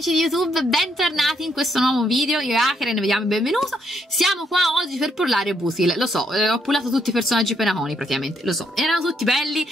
Amici di YouTube, bentornati in questo nuovo video, io e Akeren, vediamo benvenuto. Siamo qua oggi per pullare Busil, lo so, eh, ho pullato tutti i personaggi penaconi praticamente, lo so, erano tutti belli.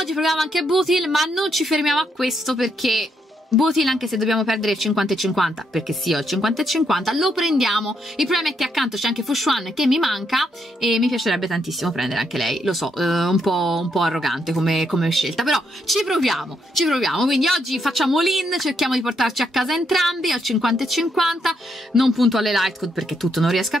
Oggi proviamo anche Busil, ma non ci fermiamo a questo perché Butil anche se dobbiamo perdere il 50 e 50 perché sì ho il 50 e 50 lo prendiamo. Il problema è che accanto c'è anche Fushuan che mi manca e mi piacerebbe tantissimo prendere anche lei. Lo so eh, un, po', un po' arrogante come, come, scelta però ci proviamo ci proviamo. Quindi oggi facciamo l'in cerchiamo di portarci a casa entrambi al 50 e 50 non punto alle light code perché tutto non riesco a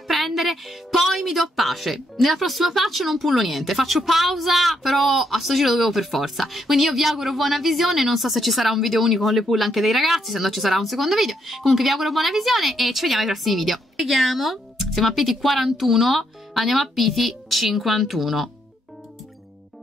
prendere. Poi mi do pace. Nella prossima patch non pullo niente. Faccio pausa però a sto giro dovevo per forza. Quindi io vi auguro buona visione non so se ci sarà un video unico con le pull anche dei ragazzi, se no ci sarà un secondo video. Comunque vi auguro buona visione e ci vediamo ai prossimi video. Vediamo, siamo a PT 41, andiamo a PT 51.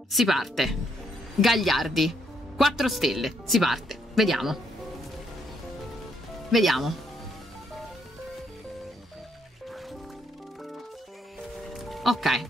Si parte. Gagliardi. 4 stelle, si parte. Vediamo. Vediamo. Ok.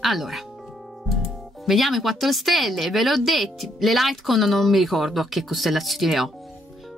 Allora. Vediamo i 4 stelle, ve l'ho detto. Le Lightcon non mi ricordo a che costellazioni le ho.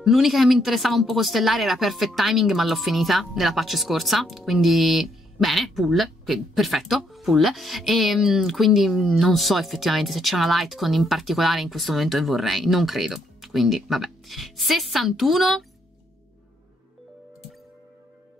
L'unica che mi interessava un po' costellare era Perfect Timing, ma l'ho finita nella patch scorsa, quindi bene, pull, perfetto, pull. E ehm, quindi non so effettivamente se c'è una Lightcon in particolare in questo momento che vorrei, non credo. Quindi, vabbè. 61.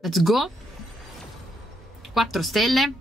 Let's go. 4 stelle.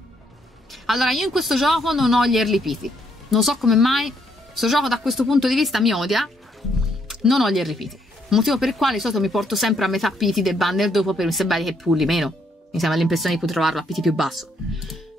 Allora, io in questo gioco non ho gli early pity. Non so come mai questo gioco da questo punto di vista mi odia. Non ho gli ripiti. Motivo per il quale di solito mi porto sempre a metà PT del banner dopo per sembrare che pulli meno. Mi sembra l'impressione di poter trovarlo a PT più basso.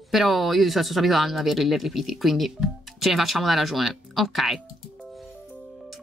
Però io di solito sono abituato a non avere i ripiti, quindi ce ne facciamo una ragione. Ok.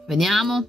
Vediamo.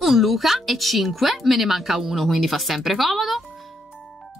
Un Luca e 5, me ne manca uno, quindi fa sempre comodo.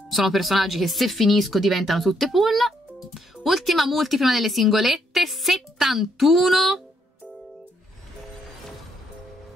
Sono personaggi che se finisco diventano tutte pull. Ultima multi delle singolette, 71.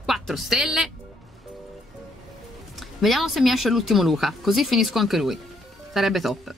4 stelle. Vediamo se mi esce l'ultimo Luca, così finisco anche lui. Sarebbe top.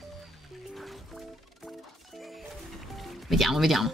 Vediamo, vediamo.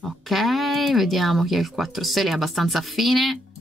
Ok, vediamo chi è il 4 stelle, è abbastanza affine.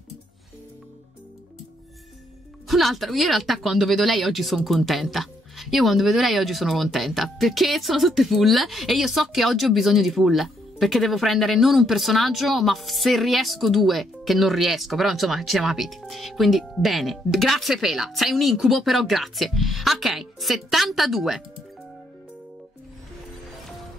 Un'altra, io in realtà quando vedo lei oggi sono contenta. Io quando vedo lei oggi sono contenta perché sono tutte pull e io so che oggi ho bisogno di pull. Perché devo prendere non un personaggio, ma se riesco due, che non riesco, però insomma ci siamo capiti. Quindi bene, grazie Pela, sei un incubo, però grazie. Ok, 72.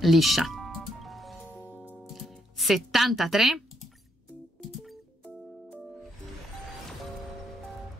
Liscia. 73.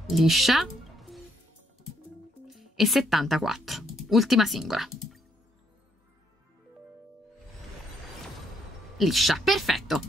Liscia e 74 ultima singola liscia perfetto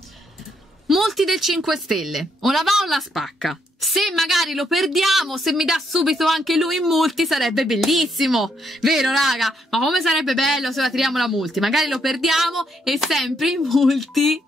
molti del 5 stelle o la va o la spacca se magari lo perdiamo, se mi dà subito anche lui in multi, sarebbe bellissimo. Vero, raga? Ma come sarebbe bello se la tiriamo la multi? Magari lo perdiamo e sempre in multi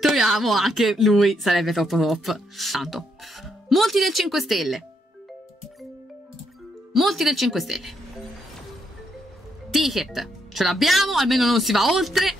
troviamo anche lui. Sarebbe troppo top. Tanto. Molti del 5 stelle. Molti del 5 stelle. Ticket. Ce l'abbiamo, almeno non si va oltre.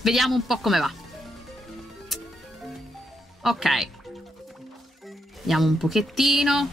Vediamo un po' come va. Ok. Vediamo un pochettino.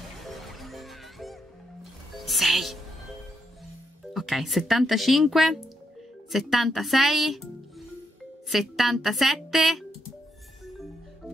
6. Ok, 75. 76. 77.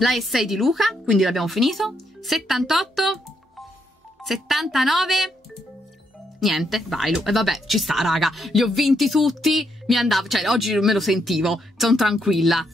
La E6 di Luca, quindi l'abbiamo finito. 78 79 Niente, vai, e vabbè, ci sta, raga. Li ho vinti tutti. Mi andavo, cioè, oggi me lo sentivo. Sono tranquilla.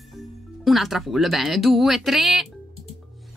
Un'altra pull, bene. 2, 3,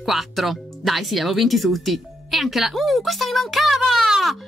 4. Dai, sì, li avevo vinti tutti. E anche la... Uh, questa mi mancava!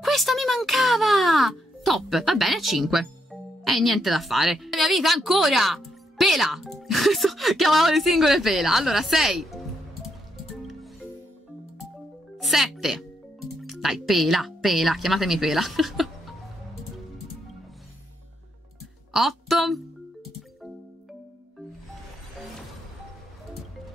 Questa mi mancava! Top, va bene, 5. E niente da fare. La mia vita ancora! Pela! Chiamavo le singole pela. Allora, 6. 7. Dai, pela, pela, chiamatemi pela. 8.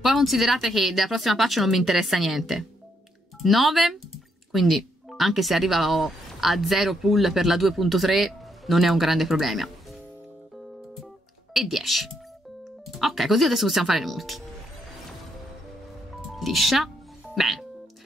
Poi considerate che della prossima patch non mi interessa niente. 9. Quindi, anche se arriva a 0 pull per la 2.3, non è un grande problema. E 10. Ok, così adesso possiamo fare le multi. Liscia. Bene.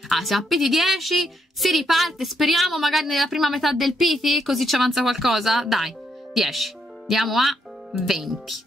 Ah, siamo a PT 10. Si riparte. Speriamo magari nella prima metà del PT. Così ci avanza qualcosa. Dai. 10. Andiamo a 20.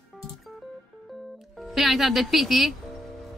Prima metà del PT?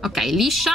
Ok, liscia.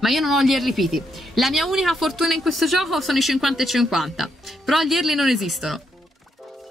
Ma io non ho gli early PT. La mia unica fortuna in questo gioco sono i 50 e 50. Però gli early non esistono.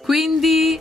Quindi...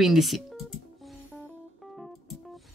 Quindi sì.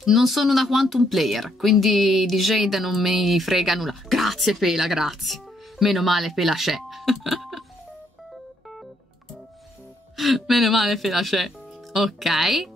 Non sono una quantum player, quindi di Jade non mi frega nulla. Grazie Pela, grazie. Meno male Pela c'è. Meno male Pela c'è. Ok.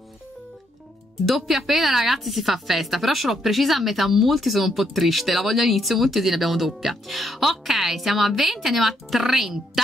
Doppia pela, ragazzi, si fa festa. Però ce l'ho precisa a metà multi, sono un po' triste. La voglio all'inizio multi, così ne abbiamo doppia. Ok, siamo a 20, andiamo a 30.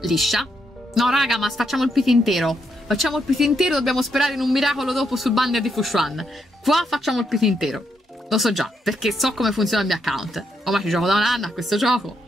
Liscia. No, raga, ma facciamo il pit intero. Facciamo il pit intero, dobbiamo sperare in un miracolo dopo sul banner di Fushuan. Qua facciamo il pit intero. Lo so già, perché so come funziona il mio account. Ormai ci gioco da un anno a questo gioco.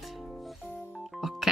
Ok.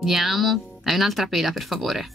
Vediamo. Dai, un'altra pela, per favore.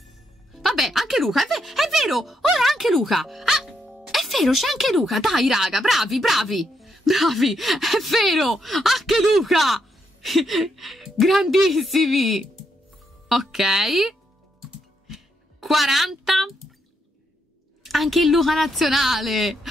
Vabbè, anche Luca, è, ve è vero! Ora anche Luca! Ah, è vero, c'è anche Luca! Dai, raga, bravi, bravi! Bravi, è vero! Anche Luca! Grandissimi! Ok. 40. Anche il Luca nazionale!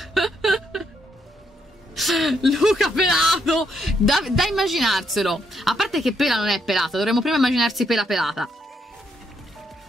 Luca pelato! Da, da, immaginarselo! A parte che pela non è pelata, dovremmo prima immaginarsi pela pelata.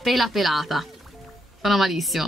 Pela pelata. Sono malissimo.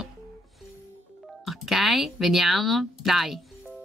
Ok, vediamo. Dai.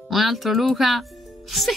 Un altro Luca. Sì.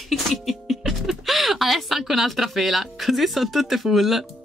Adesso anche un'altra pela. Così sono tutte full.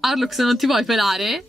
Arlux, non ti vuoi pelare?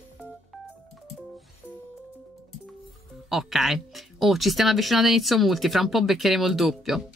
Ok. Oh, ci stiamo avvicinando all'inizio multi. Fra un po' beccheremo il doppio.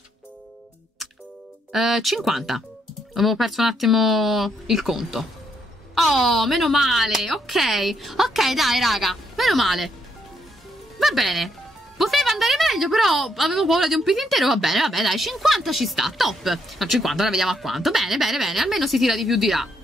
Uh, 50. Avevo perso un attimo il conto. Oh, meno male. Ok. Ok, dai, raga. Meno male. Va bene. Poteva andare meglio, però avevo paura di un pit intero. Va bene, va bene, dai. 50 ci sta. Top. No, 50, ora vediamo a quanto. Bene, bene, bene. Almeno si tira di più di là.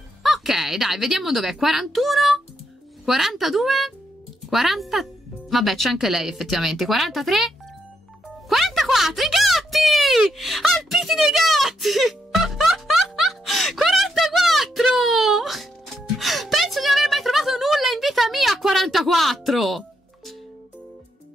Ok, dai, vediamo dov'è. 41, 42, 40... Vabbè, c'è anche lei, effettivamente. 43, 44. I gatti! Al piti dei gatti! 44! Penso di non aver mai trovato nulla in vita mia a 44.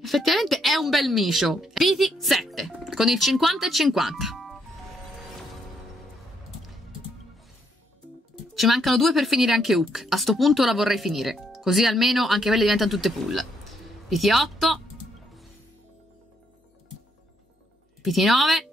Effettivamente è un bel micio. Piti 7, con il 50 e 50. Ci mancano due per finire anche Hook. A sto punto la vorrei finire. Così almeno anche quelle diventano tutte pull. Piti 8. Piti 9.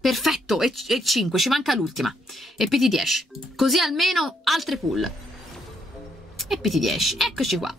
Perfetto, e, e 5, ci manca l'ultima. E PT10. Così almeno altre pull. E PT10, eccoci qua.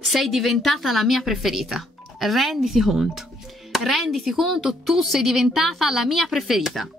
Sei diventata la mia preferita. Renditi conto. Renditi conto, tu sei diventata la mia preferita.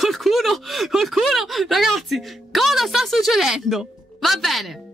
qualcuno, qualcuno, ragazzi, cosa sta succedendo? Va bene.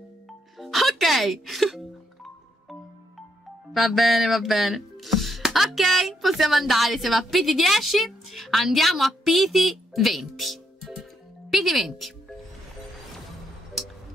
Ok. va bene, va bene. Ok, possiamo andare. Siamo a PT10. Andiamo a PT20. PT20.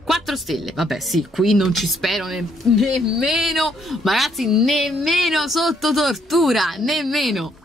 4 stelle. Vabbè, sì, qui non ci spero ne nemmeno. Ragazzi, nemmeno sotto tortura. Nemmeno.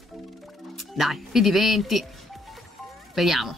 Dai, PT20. Vediamo.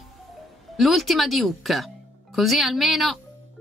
L'ultima di Hook. Così almeno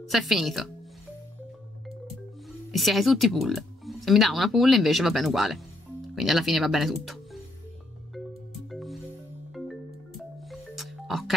è finito. E siete tutti pull. Se mi dà una pull invece va bene uguale. Quindi alla fine va bene tutto. Ok.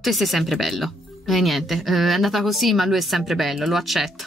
Tu sei sempre bello. E eh, niente, è andata così, ma lui è sempre bello, lo accetto.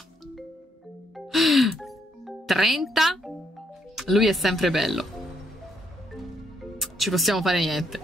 30. Lui è sempre bello. Ci possiamo fare niente.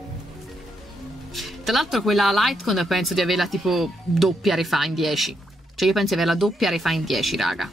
Tra l'altro quella Lightcon penso di averla tipo doppia refine 10. Cioè io penso di averla doppia refine 10, raga.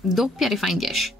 Doppia refine 10.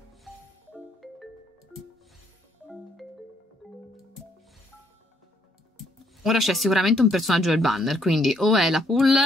Ora c'è sicuramente un personaggio del banner, quindi o è la pull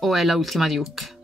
o è la ultima di Hook.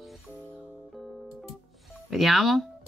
Vediamo.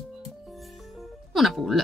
Una pull.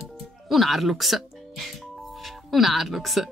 Un Arlux. un Arlux.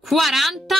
40.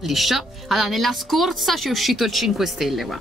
Liscia. Allora, nella scorsa ci è uscito il 5 stelle qua.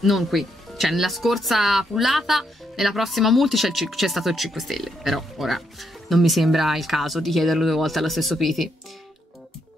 Non qui. Cioè, nella scorsa pullata, nella prossima multi c'è stato il 5 stelle. Però ora non mi sembra il caso di chiederlo due volte allo stesso Piti.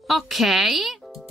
Ok.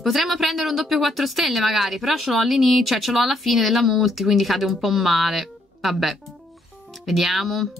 Potremmo prendere un doppio 4 stelle magari, però ce l'ho all'inizio, cioè ce l'ho alla fine della multi, quindi cade un po' male. Vabbè. Vediamo.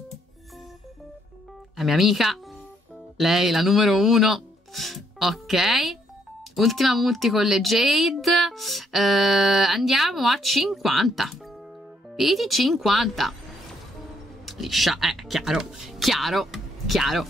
La mia amica. Lei, la numero uno. Ok. Ultima multi con le Jade. Uh, andiamo a 50. Vedi 50. Liscia. Eh, chiaro. Chiaro. Chiaro.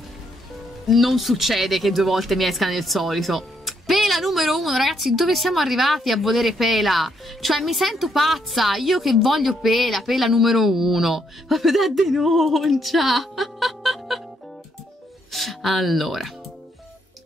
Non succede che due volte mi esca nel solito. Pela numero uno, ragazzi, dove siamo arrivati a volere Pela? Cioè, mi sento pazza, io che voglio Pela, Pela numero uno. Ma da denuncia. allora,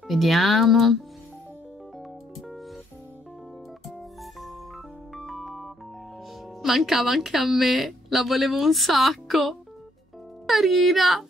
vediamo. Mancava anche a me, la volevo un sacco. Carina.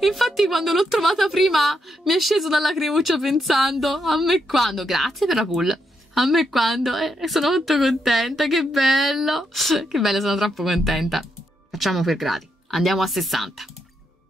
Infatti, quando l'ho trovata prima, mi è sceso dalla cremuccia pensando: a me quando? Grazie per la pull. A me quando? Eh, sono molto contenta, che bello! Che bello, sono troppo contenta. Facciamo per gradi. Andiamo a 60.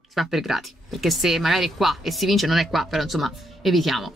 Si fa per gradi. Perché se magari è qua e si vince, non è qua, però insomma, evitiamo.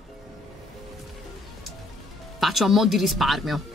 Faccio a mo' di risparmio.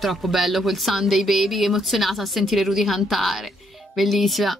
Troppo bello quel Sunday Baby, emozionata a sentire Rudy cantare. Bellissima.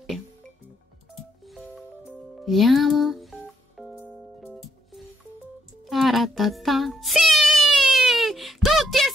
Vediamo. Taratata. Sì! Tutti e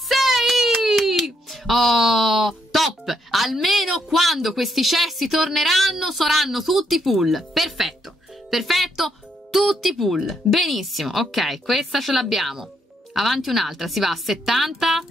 sei! Oh, top! Almeno quando questi cessi torneranno saranno tutti pull. Perfetto. Perfetto. Tutti pull. Benissimo. Ok, questa ce l'abbiamo. Avanti un'altra. Si va a 70.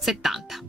70.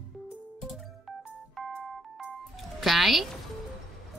Ok.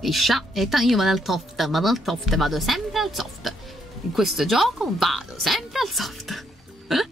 Liscia. E io vado al soft, vado al soft, vado sempre al soft. In questo gioco vado sempre al soft.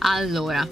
allora.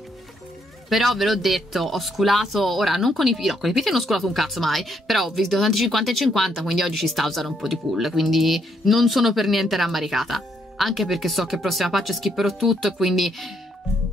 Però ve l'ho detto, ho sculato, ora non con i piti, no, con i piti non ho sculato un cazzo mai, però ho visto tanti 50 e 50, quindi oggi ci sta a usare un po' di pull, quindi non sono per niente rammaricata. Anche perché so che prossima patch skipperò tutto quindi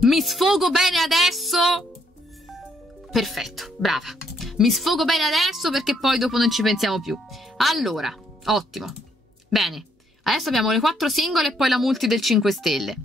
mi sfogo bene adesso. Perfetto, brava. Mi sfogo bene adesso perché poi dopo non ci pensiamo più. Allora, ottimo. Bene. Adesso abbiamo le 4 singole e poi la multi del 5 stelle.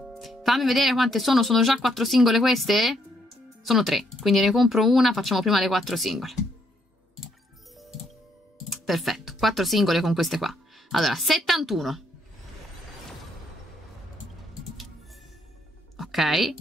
Fammi vedere quante sono. Sono già 4 singole queste? Sono 3. Quindi ne compro una. Facciamo prima le 4 singole. Perfetto. 4 singole con queste qua. Allora, 71. Ok.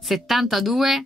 72.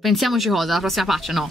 Pensiamoci cosa, la prossima patch no.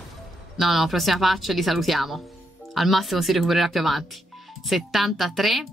No, no, prossima patch li salutiamo. Al massimo si recupererà più avanti. 73.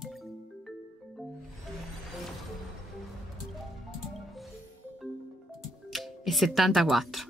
E 74.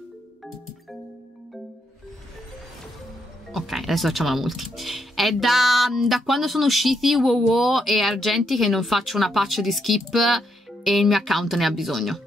Ok, adesso facciamo la multi. È da, da quando sono usciti WoW e Argenti che non faccio una patch di skip e il mio account ne ha bisogno.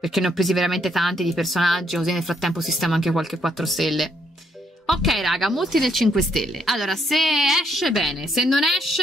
Perché ne ho presi veramente tanti di personaggi, così nel frattempo sistemo anche qualche 4 stelle. Ok raga, molti del 5 stelle. Allora, se esce bene, se non esce,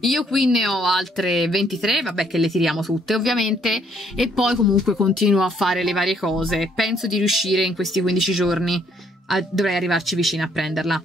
io qui ne ho altre 23, vabbè che le tiriamo tutte ovviamente, e poi comunque continuo a fare le varie cose. Penso di riuscire in questi 15 giorni, a, dovrei arrivarci vicino a prenderla.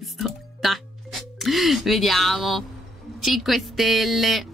Dai, vediamo. 5 stelle,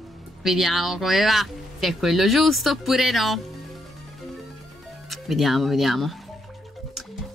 vediamo come va se è quello giusto oppure no. Vediamo, vediamo.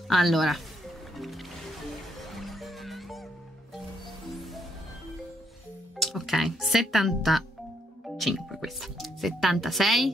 Allora. Ok, 75 questa. 76.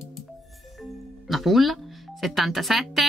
Una pull. 77.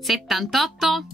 78.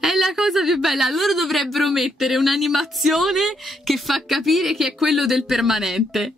È la cosa più bella. Loro dovrebbero mettere un'animazione che fa capire che è quello del permanente.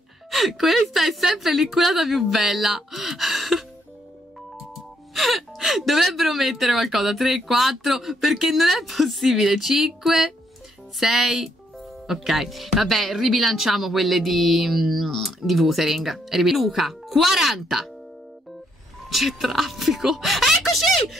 Questa è sempre l'inculata più bella. Dovrebbero mettere qualcosa. 3, 4. Perché non è possibile. 5, 6. Ok. Vabbè, ribilanciamo quelle di, mm, di Wuthering. Luca, 40. C'è traffico. Eccoci!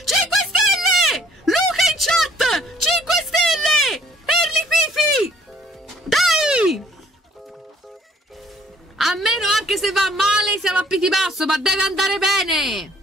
Basso, ma deve andare bene!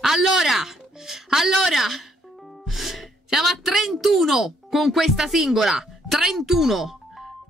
Allora, allora, siamo a 31 con questa singola. 31,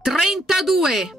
32,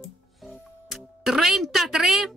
33,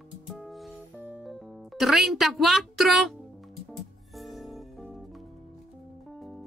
34.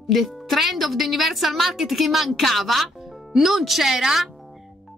The Trend of the Universal Market che mancava. Non c'era.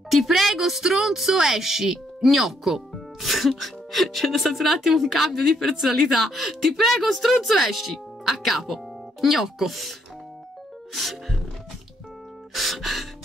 Ti prego, stronzo, esci. Gnocco. C'è stato un attimo un cambio di personalità. Ti prego, struzzo, esci. A capo. Gnocco.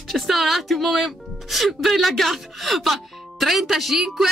C'è stato un attimo un momento bellagato. Fa 35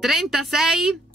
36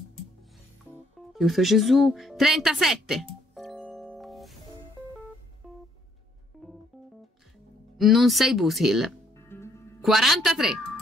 Aiuto Gesù 37 Non sei Busil 43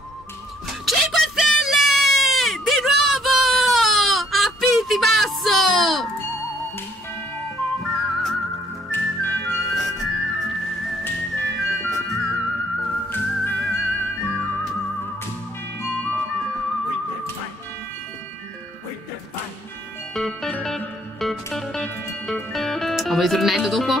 Vuoi il tornello dopo?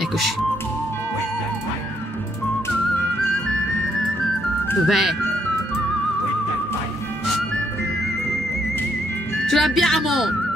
Eccoci. Dov'è? Ce l'abbiamo!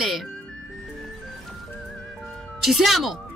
5 stelle! Ci siamo!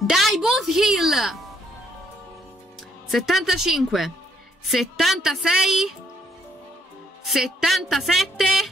Dai, Booth Hill! 75 76 77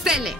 stelle.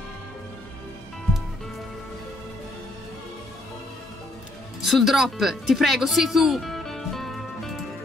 Sul drop, ti prego, sei tu.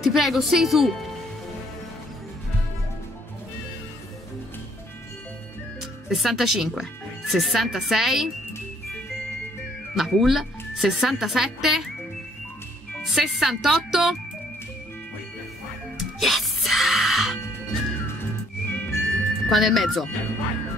Ti prego, sei tu. Sessantacinque, sessantasei, una pull, sessantasette, sessantotto. Yes! Qua nel mezzo.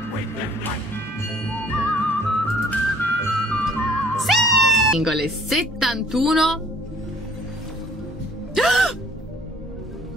Singole 71 ah!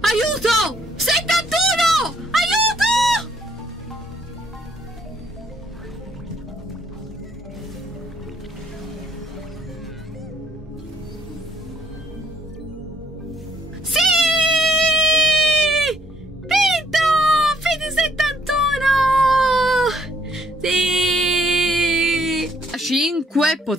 Aiuto!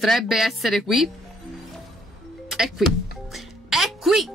Potrebbe essere qui. È qui. È qui.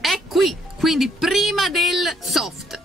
È qui. Quindi prima del soft.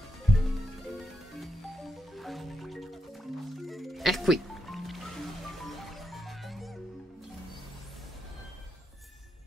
È qui.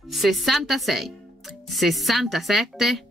Sessantasei, sessantasette,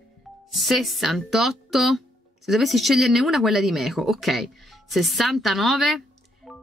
sessantotto. Se dovessi sceglierne una, quella di Meco. Ok. 69,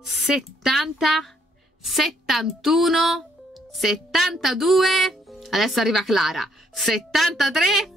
70, 71, 72. Adesso arriva Clara. 73.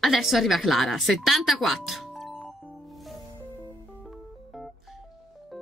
Adesso arriva Clara, 74.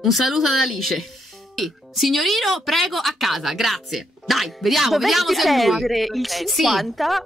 Un saluto ad Alice. Sì. Signorino, prego a casa, grazie. Dai, vediamo, vediamo Dovessi se è lui. il Ok. 50,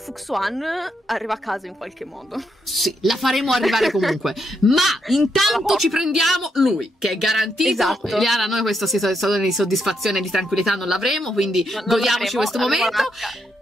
Fuxuan arriva a casa in qualche modo. Sì, la faremo arrivare comunque. Ma intanto ci prendiamo lui, che è garantito. Esatto. Eliana, noi questo stato di soddisfazizione e di tranquillità non l'avremo, quindi Non- godiamoci questo momento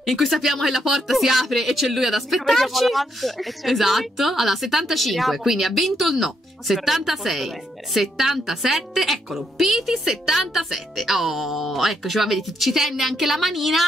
in cui sappiamo che la porta si apre e c'è lui ad aspettarci. Esatto, allora 75, Vediamo. quindi ha vinto il no. Posso 76, rendere. 77, eccolo, Piti 77. Oh, ecco, ci, va, vedi, ci tende anche la manina.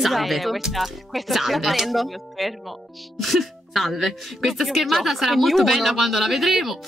Salve. Eh, questa, questa Salve. Salve. Questa schermata sarà quindi molto uno. bella quando la vedremo.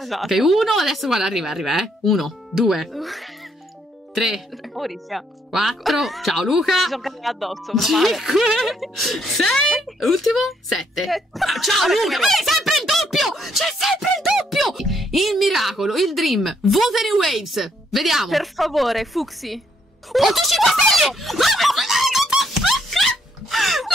Esatto. Ok, uno, adesso guarda, arriva, arriva, eh. Uno, due, tre, Maurizia, quattro. Ciao Luca. mi sono caduta addosso. Cinque, sei, ultimo, sette. Ah, Ciao Luca, ma è sempre il doppio! C'è sempre il doppio! Il miracolo, il dream, Wuthering Waves. Vediamo. Per favore, Fuxi. 8-5 stelle! Ma Io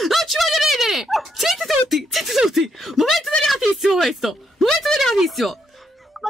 Non ci voglio vedere! Zitti tutti! Zitti tutti! Momento delicatissimo questo! Momento delicatissimo!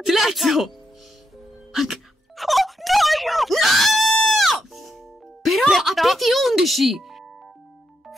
Silenzio! Anche... Oh, no, io! No! Però a Però- PT 11!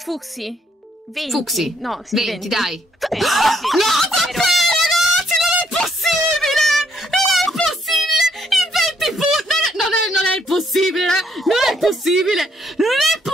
Fuxi. 20. Fuxi. No, sì, 20, 20. dai! Eh, No, vabbè, Vero. ragazzi, non è possibile! Non è possibile! In 20 punti! Non è, non è, non è possibile! Non è possibile! Non è possibile!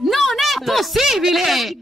Non è possibile!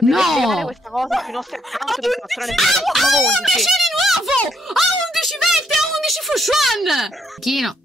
No. questa account. A Sono 11 di nuovo! A 11 20! A 11 Fushuan! Chino.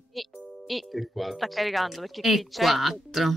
E E quattro. sta caricando perché E qui c'è 4.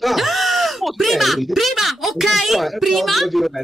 Ah, Prima, prima, ok? Prima.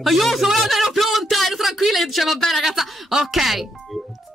Aiuto, ero pronta, ero tranquilla. Io dicevo, vabbè, ragazza. Ok.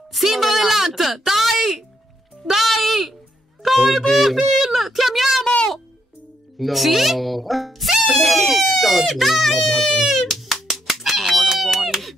Simbolo dell'ant. Dai! Dai! Dai. Bubil! Ti amiamo! No. Sì? Sì! no, Dai!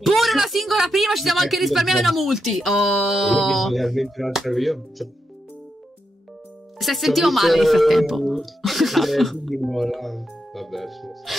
Pure una singola prima ci siamo anche risparmiare una multi. Oh. Cioè, Si è sentito male nel frattempo. Vabbè.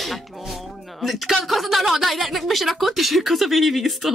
Un attimo un... Co- cosa, no, no, dai, dai, invece raccontaci cosa avevi visto.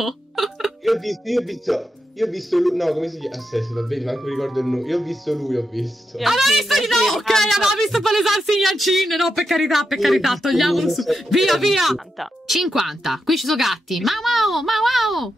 Io ho visto, io ho visto, io ho visto lui, no, come si chiama? Aspetta, va bene, manco ricordo il nome. Io ho visto lui, ho visto. Aveva visto di no, ok, aveva visto palesarsi Yancin. No, per carità, per carità, togliamolo su. Via, via. 50. 50. Qui ci sono gatti. Mau mau, mau mau.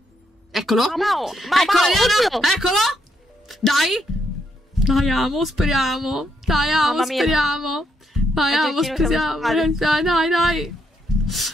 Eccolo. Ma Mao, ma Eccolo, Eliana. Eccolo. Dai. Dai, amo, speriamo. Dai, amo, Mamma mia. speriamo. Dai, amo, non si Dai, dai, dai.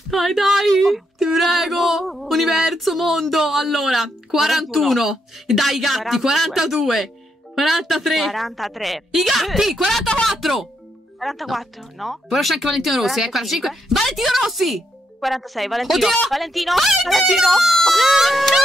Dai, dai. Ti prego. Universo, mondo. Allora, 41. Dai, gatti, 42. 43. 43. I gatti, 44. 44, no? Poi c'è anche Valentino Rossi, eh, 45. Valentino Rossi. 46, Valentino. Oddio! Valentino, Valentino!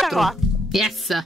Valentino. 34. Yes.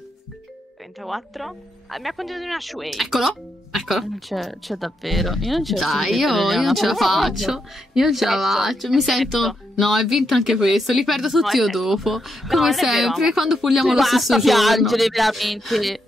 34. Ah, mi ha congedato una Shuei. Eccolo. Eccolo. C'è, c'è davvero. Io non ce la Dai, io, non ce la faccio. Io non ce la Terzo, faccio. Mi sento. No, è vinto anche questo. Li perdo tutti No, io dopo. Come vero, sempre, quando puliamo lo stesso giorno. piangere, veramente.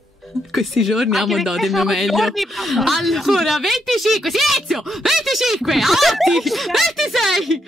Questi giorni Anche amo date il mio meglio. giorni. Allora, 25, silenzio! 25, avanti! 26,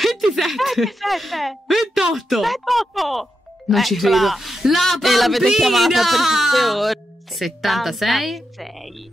27, 27. 28. 28. Non ci credo. Eccola. La E l'avete chiamata per tutte bambina! ore. 76. 76.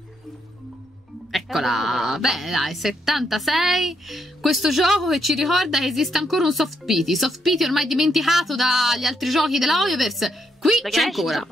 Eccola, beh dai, 76. Questo gioco che ci ricorda che esiste ancora un soft pity. Soft pity ormai dimenticato dagli altri giochi della Hoyoverse. Qui c'è ancora.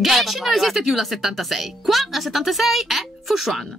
Genshin non esiste più la 76. Qua la 76 è Fushuan.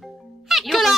Eccola!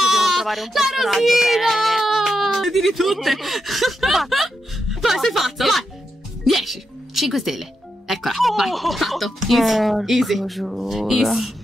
La rosina! Diri tutte. Fatta. vai, sei pazza, vai. 10, 5 stelle. Eccola, vai, Oh! fatto. Easy, easy, Porco giuro. easy.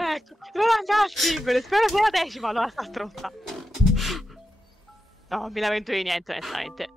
Ecco, non andava a scrivere, spero sia la decima, allora sta stronza. No, mi lamento di niente, onestamente.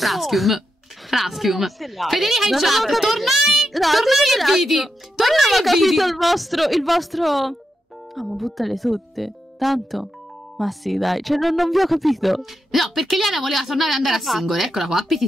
Raschium. Raschium. Stellare. Federica in Non chat, tornai, No, tornai e vidi. Tornai e vidi. capito il vostro, il vostro... Ah, ma buttale tutte. Tanto. Ma sì, dai, cioè non, non vi ho capito. No, perché Liana voleva tornare ad andare a singole, eccola qua, PT4.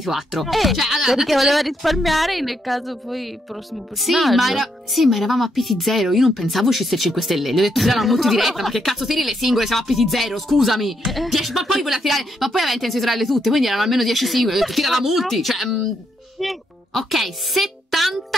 Eh, Cioè, allora, perché voleva risparmiare nel caso poi il prossimo Sì personaggio. ma, era- sì, ma eravamo a PT0. Io non pensavo uscisse il 5 Stelle. Le ho detto tirare molto diretta. Ma che cazzo tiri le singole? Siamo a PT0, scusami. Eh. 10 ma poi voleva tirare. Ma poi aveva intenzione di tirarle tutte. Quindi erano almeno 10 singole. Ho detto tira la multi. Cioè. mm, Sì. ok, 70.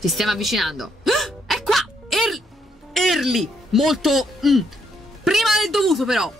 Ci stiamo avvicinando. Early. Molto. mm, Prima del dovuto, però.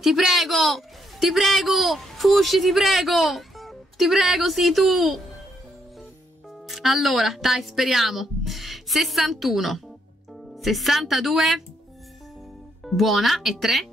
Ti prego! Ti prego! Fushi, ti prego! Ti prego, sì, tu! Allora, dai, speriamo. 61. 62. Buona, e 3.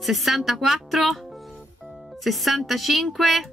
64. 65.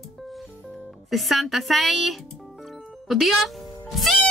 66. Oddio! Sì!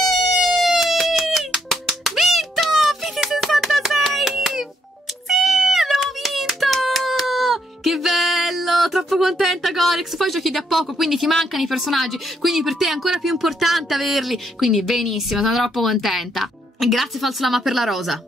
Contenta, Gorex. Poi giochi da poco, quindi ti mancano i personaggi. Quindi per te è ancora più importante averli. Quindi benissimo, sono troppo contenta. Grazie, Falsolama, per la rosa.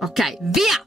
Ok, via!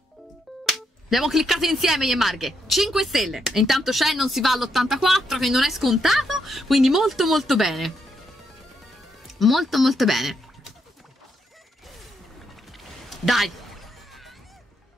Abbiamo cliccato insieme io e Marghe. 5 stelle. Intanto Shen non si va all'84, che non è scontato. Quindi molto molto bene. Molto molto bene. Dai.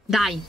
Dai.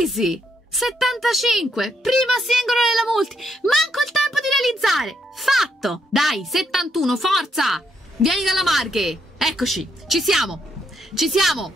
Easy. 75. Prima singolo nella multi. Manco il tempo di realizzare. Fatto. Dai, 71. Forza. Vieni dalla Marghe. Eccoci. Ci siamo. Ci siamo.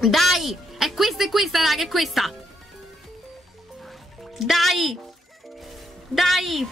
Dai. È questa, è questa, raga, è questa. Dai. Dai.